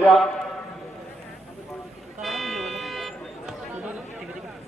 द्या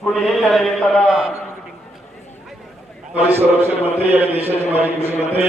कुणीही त्या निमित्तानं माजी संरक्षण मंत्री आणि देशाचे माजी कृषी मंत्री.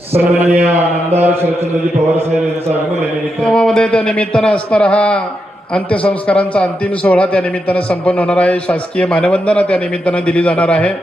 सन्माननीय आमदार शरदचंद्रजी पवार साहेब यांचं आगमन या निमित्तामध्ये त्या निमित्तानं असणारा हा. अंत्यसंस्कारांचा अंतिम सोहळा त्या निमित्तानं संपन्न होणार आहे. शासकीय मानवंदना त्या निमित्तानं दिली जाणार आहे.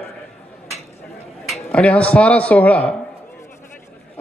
आणि हा सारा सोहळा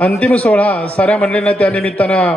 अंतिम सोहळा साऱ्या मंडळींना त्या निमित्तानं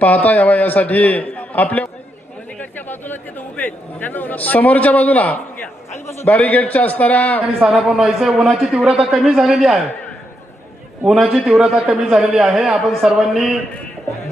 पाहता यावा यासाठी आपल्या समोरच्या बाजूला. बॅरिकेडच्या असणाऱ्या आणि स्थानापन्न व्हायचं उन्हाची तीव्रता कमी झालेली आहे. उन्हाची तीव्रता कमी झालेली आहे. आपण सर्वांनी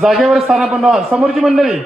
जागेवर स्थानापन्न समोरची मंडळी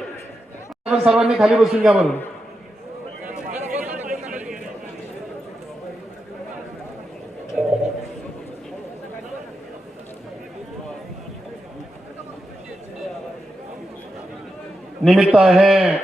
आपण सर्वांनी खाली बसून घ्या म्हणून. निमित्त आहे.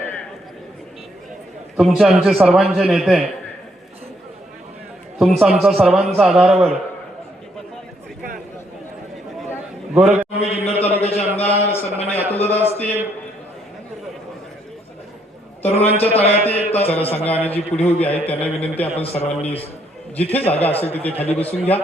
तुमचे आमचे सर्वांचे नेते. तुमचा आमचा सर्वांचा आधारावर. गोरगरिबी जुन्नर तालुक्याचे आमदार सन्मान्य अतुलदादा असतील. तरुणांच्या तळ्यातील चला सांगा आणि जी पुढे उभी आहे त्यांना विनंती आपण सर्वांनी जिथे जागा असेल तिथे खाली बसून घ्या.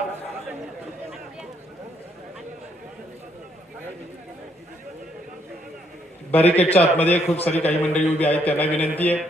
बॅरिकेडच्या आतमध्ये खूप सारी काही मंडळी उभी आहेत त्यांना विनंती आहे.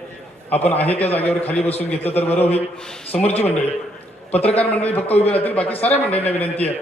आपण आहे त्या जागेवर खाली बसून घेतलं तर बरं होईल. समोरची मंडळी पत्रकार मंडळी फक्त उभी राहतील बाकी साऱ्या मंडळींना विनंती आहे.